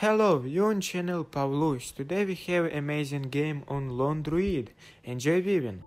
Hello, you on channel Pavlus. Today we have amazing game on Lone Druid. Enjoy viewing.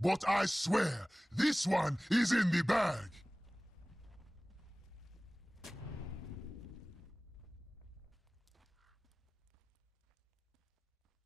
But I swear, this one is in the bag.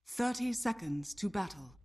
Thirty seconds to battle.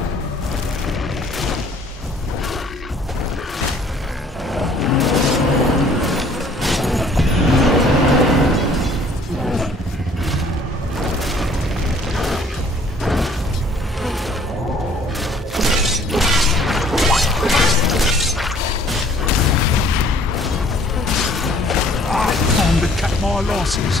My losses.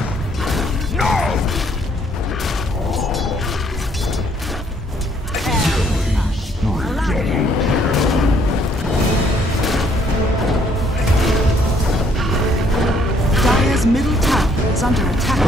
No! Dire's middle tower is under attack.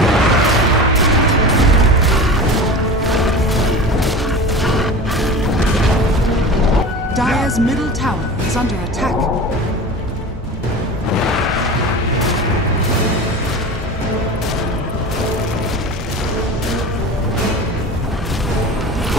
Dire's middle tower is under attack.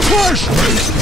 Push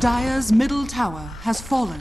Dire's middle tower has fallen.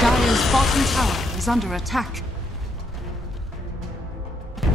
Dire's bottom tower is under attack.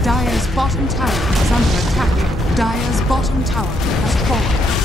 Dire's bottom tower is under attack. Dire's bottom tower has fallen.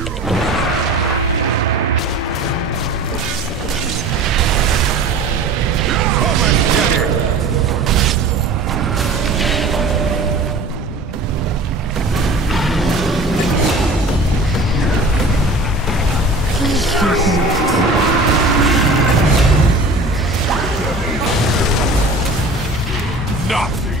Nothing.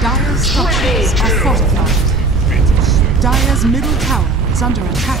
Dire's structures are fortified. Dire's middle tower is under attack.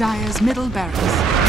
Dire's middle barracks.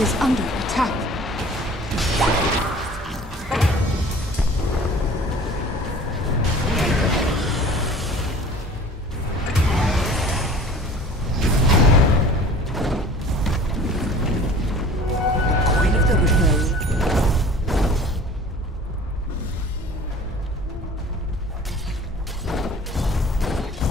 is under attack.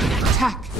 Attack.